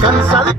Cansadito.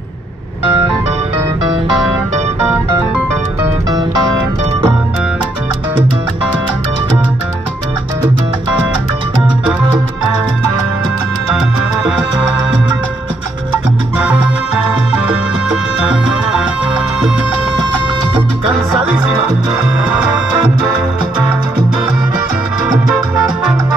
Cansadísima.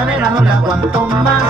Nena no le aguanto más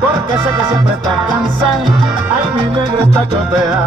Porque sé que siempre está cansada. Ay, mi negra está chotea.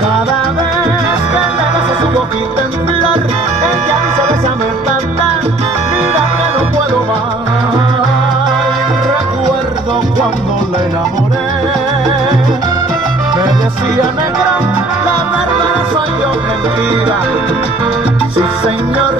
Cada vez que le beso su boquita en flor Ella dice bésame tanta Mira que no puedo más Recuerdo cuando la enamoré. Me decía negro, la verdad soy yo mentira Sí señor,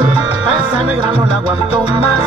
esa negra no la aguanto más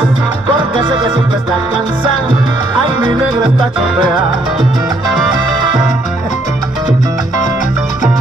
Porque sé que siempre está cansada Ay, mi negra está chotea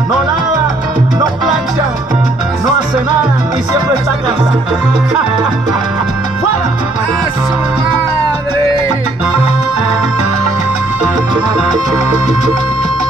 No lava, no plancha, no hace nada y siempre está cansada ¡Fuera! ¡A madre!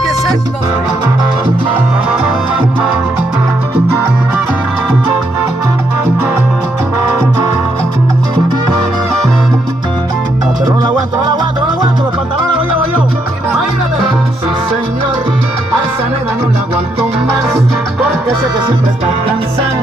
¿Qué es esto? Aguanto más, porque sé que siempre está cansada.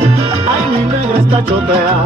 Ay, mi negra está chotea.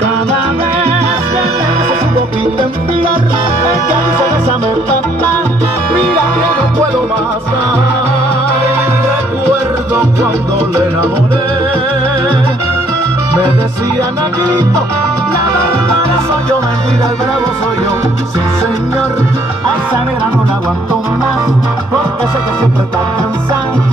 Cada vez que beso su boquita en flor, ella dice bésame papá, mira que no puedo más. Recuerdo cuando le enamoré. Me decían Naguito, la verdad soy yo, mentira, el bravo soy yo. Sí, señor, a esa negra no la aguanto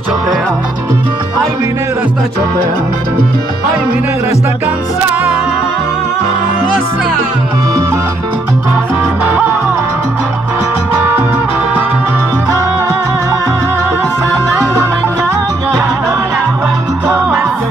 chotea, ay mi negra está chotea, ay mi negra está cansada.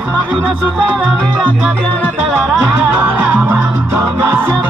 Imagina su cara, mira que tiene telaraña. No la aguanto más.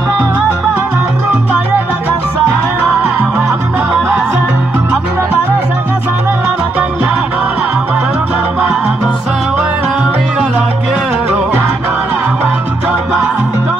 Don't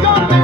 gonna